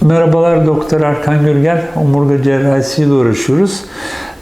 Merhabalar Doktor Erkan Gürgel. Omurga cerrahisiyle uğraşıyoruz.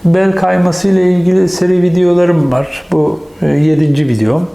Bel kayması ile ilgili seri videolarım var. Bu 7. videom.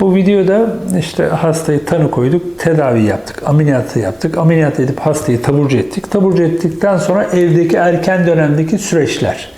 Bu videoda işte hastayı tanı koyduk, tedavi yaptık, ameliyatı yaptık. Ameliyat edip hastayı taburcu ettik. Taburcu ettikten sonra evdeki erken dönemdeki süreçler.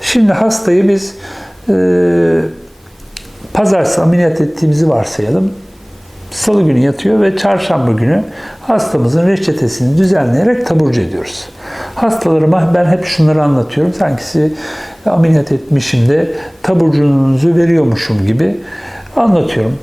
Şimdi hastayı biz e, pazartesi ameliyat ettiğimizi varsayalım. Salı günü yatıyor ve çarşamba günü hastamızın reçetesini düzenleyerek taburcu ediyoruz. Hastalarıma ben hep şunları anlatıyorum. Sanki sizi ameliyat etmişim de taburcunuzu veriyormuşum gibi anlatıyorum.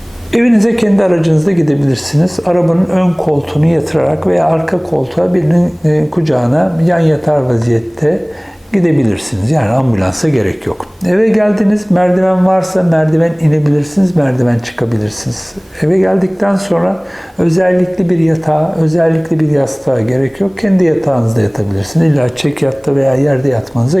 Evinize kendi aracınızda gidebilirsiniz. Arabanın ön koltuğunu yatırarak veya arka koltuğa birinin e, kucağına yan yatar vaziyette gidebilirsiniz. Yani ambulansa gerek yok. Eve geldiniz, merdiven varsa merdiven inebilirsiniz, merdiven çıkabilirsiniz. Eve geldikten sonra özellikle bir yatağa, özellikle bir yastığa gerek yok. Kendi yatağınızda yatabilirsiniz. İlla çek yatta veya yerde yatmanıza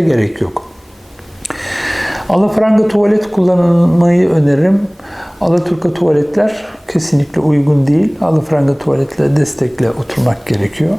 gerek yok. Alafranga tuvalet kullanmayı öneririm. Alaturka tuvaletler kesinlikle uygun değil. Alafranga tuvaletle destekle oturmak gerekiyor.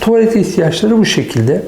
Tuvalet ihtiyaçları bu şekilde.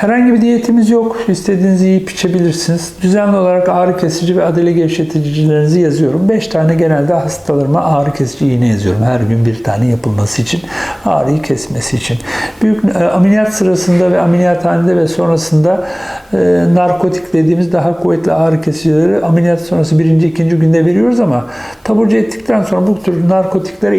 Herhangi bir diyetimiz yok. İstediğinizi yiyip içebilirsiniz. Düzenli olarak ağrı kesici ve adele gevşeticilerinizi yazıyorum. 5 tane genelde hastalarıma ağrı kesici iğne yazıyorum. Her gün bir tane yapılması için. Ağrıyı kesmesi için. Büyük e, ameliyat sırasında ve ameliyathanede ve sonrasında e, narkotik dediğimiz daha kuvvetli ağrı kesicileri ameliyat sonrası birinci, ikinci günde veriyoruz ama taburcu ettikten sonra bu tür narkotiklere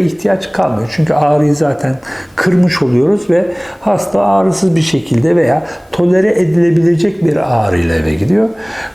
ihtiyaç kalmıyor. Çünkü ağrıyı zaten kırmış oluyoruz ve hasta ağrısız bir şekilde veya tolere edilebilecek bir ağrıyla eve gidiyor.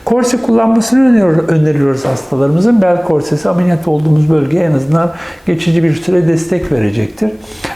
Korse kullanmasını öneriyoruz hastalarımızın. Bel korsesi ameliyat olduğumuz bölgeye en azından geçici bir süre destek verecektir.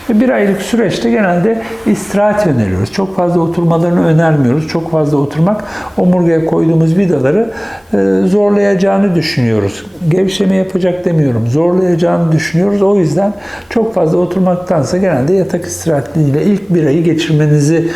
Ve bir aylık süreçte genelde istirahat öneriyoruz. Çok fazla oturmalarını önermiyoruz. Çok fazla oturmak omurgaya koyduğumuz vidaları e, zorlayacağını düşünüyoruz. Gevşeme yapacak demiyorum. Zorlayacağını düşünüyoruz. O yüzden çok fazla oturmaktansa genelde yatak istirahatliğiyle ilk bir ayı geçirmenizi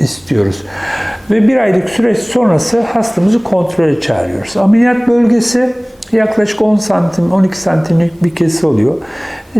istiyoruz. Ve bir aylık süreç sonrası hastamızı kontrole çağırıyoruz. Ameliyat bölgesi yaklaşık 10 santim, 12 santimlik bir kesi oluyor.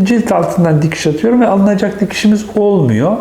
Cilt altından dikiş atıyorum ve alınacak dikişimiz olmuyor.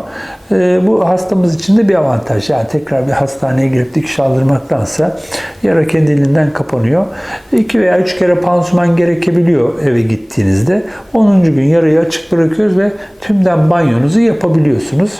Bu hastamız için de bir avantaj. Yani tekrar bir hastaneye girip dikiş aldırmaktansa yara kendiliğinden kapanıyor. 2 veya 3 kere pansuman gerekebiliyor eve gittiğinizde. 10. gün yarayı açık bırakıyoruz ve tümden banyonuzu yapabiliyorsunuz.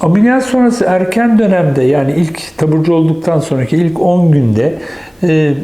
Ameliyat sonrası erken dönemde yani ilk taburcu olduktan sonraki ilk 10 günde e,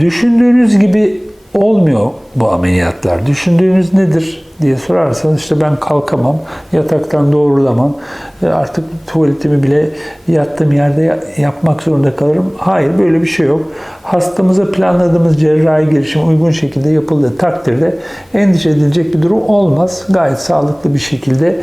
düşündüğünüz gibi olmuyor bu ameliyatlar. Düşündüğünüz nedir diye sorarsanız işte ben kalkamam, yataktan doğrulamam, e, artık tuvaletimi bile yattığım yerde yapmak zorunda kalırım. Hayır böyle bir şey yok. Hastamıza planladığımız cerrahi girişim uygun şekilde yapıldığı takdirde endişe edilecek bir durum olmaz. Gayet sağlıklı bir şekilde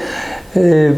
e,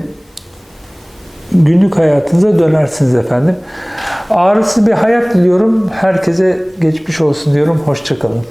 günlük hayatınıza dönersiniz efendim. Ağrısız bir hayat diliyorum. Herkese geçmiş olsun diyorum. Hoşçakalın.